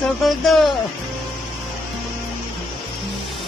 Sukol to.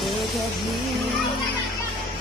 Look at me.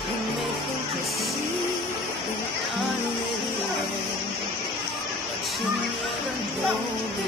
You may think you see that I'm with you, but you never know me.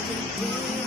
Every day,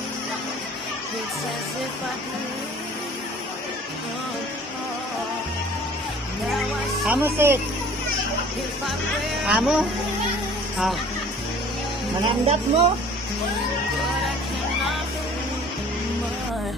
it's as if I see Amo, wear Amo? Ah. Manandap mo? do.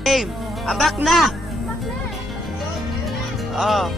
Game, abak na! Oh,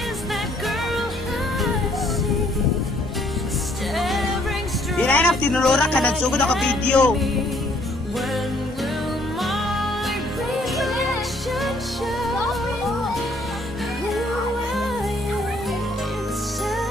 Is that girl I see staring straight di na enough, tinulura ka, nagsugod ako video.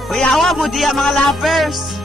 Huyawa mo diya mga lovers.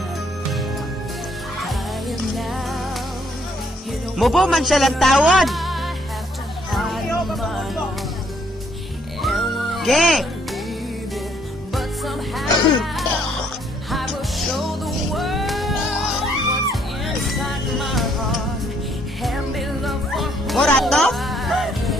And be loved for who Morato? I am.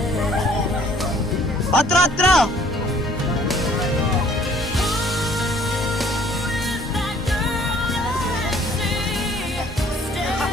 Otro, otro.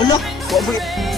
Ulo,